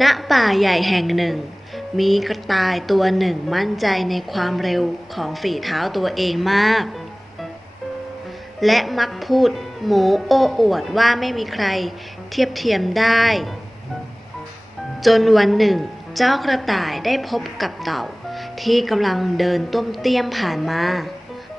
ณป่าใหญ่แห่งหนึ่ง มีกระต่ายตัวหนึ่งมั่นใจในความเร็วของฝีเท้าตัวเองมาก และมักพูดโมโอ้อวดว่าไม่มีใครเทียบเทียมได้ จนวันหนึ่ง เจ้ากระต่ายได้พบกับเต่า ที่กำลังเดินต้มเตี้ยมผ่านมา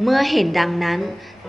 เมื่อเห็นดังนั้น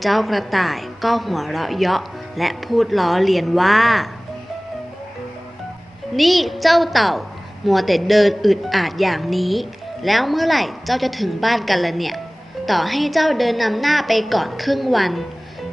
เจ้ากระต่ายก็หัวเราะเยาะและพูดล้อเลียนว่า นี่เจ้าเต่า มัวแต่เดินอึดอาดอย่างนี้ แล้วเมื่อไหร่เจ้าจะถึงบ้านกันละเนี่ย ต่อให้เจ้าเดินนำหน้าไปก่อนครึ่งวัน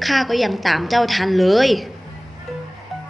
ข้าก็ยังตามเจ้าทันเลย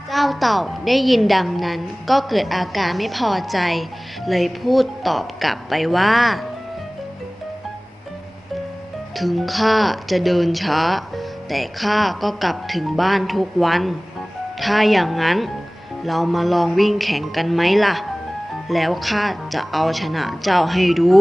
เจ้าเต่าได้ยินดังนั้นก็เกิดอาการไม่พอใจ เลยพูดตอบกลับไปว่า ถึงข้าจะเดินช้า แต่ข้าก็กลับถึงบ้านทุกวัน ถ้าอย่างนั้น เรามาลองวิ่งแข่งกันไหมล่ะ แล้วข้าจะเอาชนะเจ้าให้ดู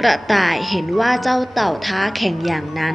กระต่ายเห็นว่าเจ้าเต่าท้าแข่งอย่างนั้น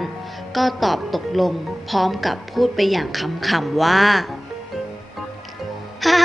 ก็ตอบตกลงพร้อมกับพูดไปอย่างคำๆว่าฮ่า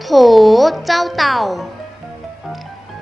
โถเจ้าเต่า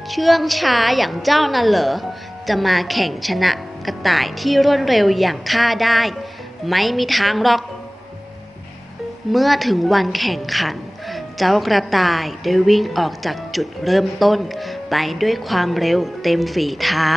เชื่องช้าอย่างเจ้านั่นเหรอ จะมาแข่งชนะกระต่ายที่รวดเร็วอย่างข้าได้ ไม่มีทางหรอก เมื่อถึงวันแข่งขัน เจ้ากระต่ายได้วิ่งออกจากจุดเริ่มต้น ไปด้วยความเร็วเต็มฝีเท้า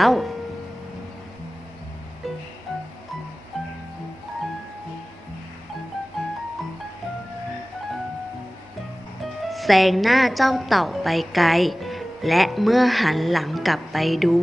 แซงหน้าเจ้าเต่าไปไกล และเมื่อหันหลังกลับไปดู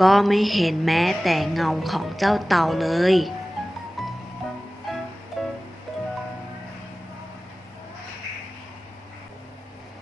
ก็ไม่เห็นแม้แต่เงาของเจ้าเต่าเลย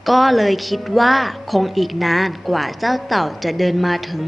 ก็เลยคิดว่าคงอีกนานกว่าเจ้าเต่าจะเดินมาถึง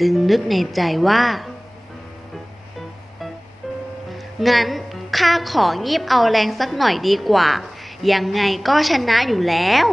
จึงนึกในใจว่า งั้นข้าของีบเอาแรงสักหน่อยดีกว่า ยังไงก็ชนะอยู่แล้ว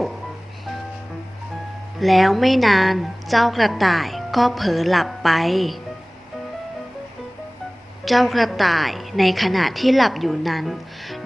แล้วไม่นานเจ้ากระต่ายก็เผลอหลับไป เจ้ากระต่ายในขณะที่หลับอยู่นั้น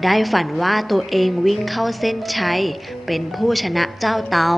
ได้ฝันว่าตัวเองวิ่งเข้าเส้นชัยเป็นผู้ชนะเจ้าเต่า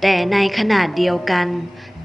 แต่ในขณะเดียวกัน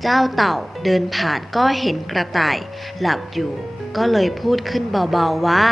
เจ้าเต่าเดินผ่านก็เห็นกระต่ายหลับอยู่ ก็เลยพูดขึ้นเบาๆว่า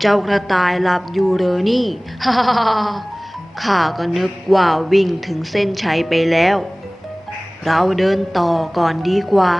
เจ้ากระต่ายหลับอยู่เรอนี่ฮ่าฮ่าฮ่าข้าก็นึกว่าวิ่งถึงเส้นชัยไปแล้ว เราเดินต่อก่อนดีกว่า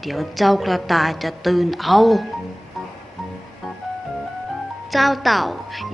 เดี๋ยวเจ้ากระต่ายจะตื่นเอา เจ้าเต่า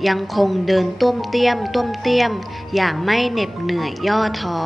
ยังคงเดินต้มเตี้ยมต้มเตี้ยม อย่างไม่เหน็บเหนื่อยย่อท้อ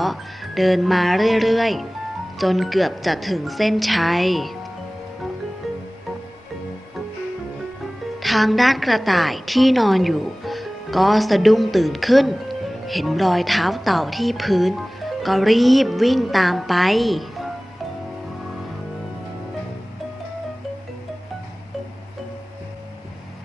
เดินมาเรื่อยๆ จนเกือบจะถึงเส้นชัยทางด้านกระต่ายที่นอนอยู่ ก็สะดุ้งตื่นขึ้น เห็นรอยเท้าเต่าที่พื้น ก็รีบวิ่งตามไป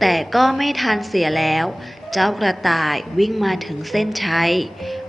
แต่ก็ไม่ทันเสียแล้ว เจ้ากระต่ายวิ่งมาถึงเส้นชัย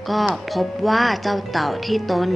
ก็พบว่าเจ้าเต่าที่ตน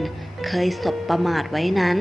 เคยสบประมาทไว้นั้น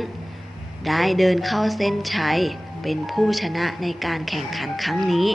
ได้เดินเข้าเส้นชัยเป็นผู้ชนะในการแข่งขันครั้งนี้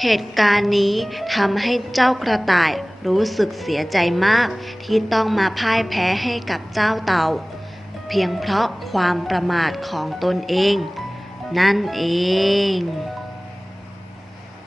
เหตุการณ์นี้ทำให้เจ้ากระต่ายรู้สึกเสียใจมาก ที่ต้องมาพ่ายแพ้ให้กับเจ้าเต่า เพียงเพราะความประมาทของตนเอง นั่นเอง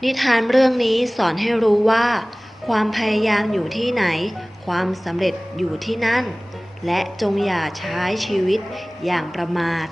นิทานเรื่องนี้สอนให้รู้ว่า ความพยายามอยู่ที่ไหน ความสำเร็จอยู่ที่นั่น และจงอย่าใช้ชีวิตอย่างประมาท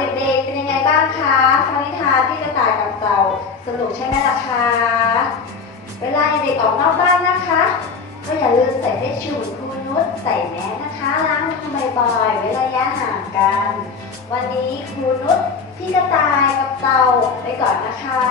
เด็กๆ เป็นยังไงบ้างคะฟังนิทานพี่กระต่ายกับเต่าสนุกใช่ไหมล่ะคะเวลาเด็กออกนอกบ้านนะคะ ก็อย่าลืมใส่เฟซชิลด์ครูนุชใส่แมสนะคะ ล้างมือบ่อยๆเว้นระยะห่างกัน วันนี้ครูนุชพี่กระต่ายกับเต่าไปก่อนนะคะ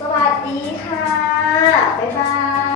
สวัสดีค่ะ บ๊ายบาย